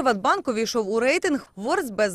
Приватбанк увійшов у рейтинг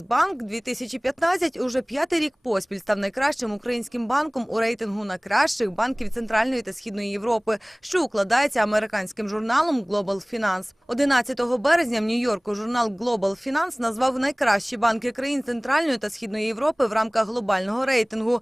Bank 2015 уже п'ятий рік поспіль став найкращим українським банком у рейтингу найкращих банків Центральної та Східної Європи, що укладається американським журналом Global Finance. 11 березня в Нью-Йорку журнал Global Finance назвав найкращі банки країн Центральної та Східної Європи в рамках глобального рейтингу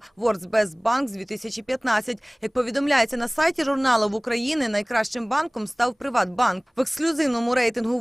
Best Bank 2015. Як повідомляється на сайті журналу в Україні, найкращим банком став Приватбанк. В ексклюзивному рейтингу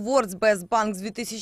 Bank з 2015,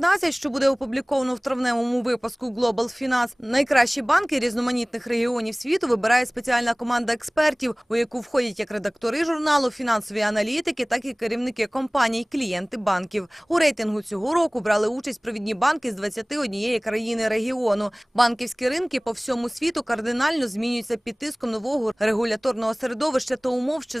що буде опубліковано в травневому випуску Global Finance, найкращі банки різноманітних регіонів світу вибирає спеціальна команда експертів, у яку входять як редактори журналу, фінансові аналітики, так і керівники компаній, клієнти банків. У рейтингу цього року брали участь провідні банки з 21 країни регіону. Банківські ринки по всьому світу кардинально змінюються під тиском нового регуляторного середовища та умов, що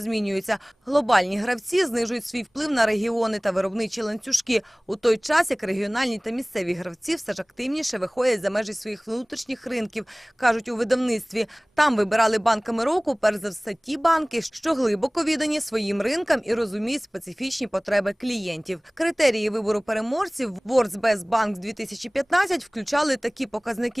змінюються. Глобальні гравці знижують свій вплив на регіони та виробничі ланцюжки, у той час як регіональні та місцеві гравці все ж активніше виходять за межі своїх внутрішніх ринків, кажуть у видавництві. Там вибирали банками року перш за все ті банки, що глибоко віддані своїм ринкам і розуміють специфічні потреби клієнтів. Критерії вибору переможців World's Best Bank 2015 включали такі показники,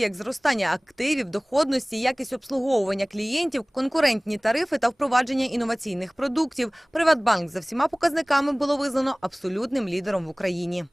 як зростання активів, доходності, якість обслуговування клієнтів, конкурентні тарифи та впровадження інноваційних продуктів. Приватбанк за всіма показниками було визнано абсолютним лідером в Україні.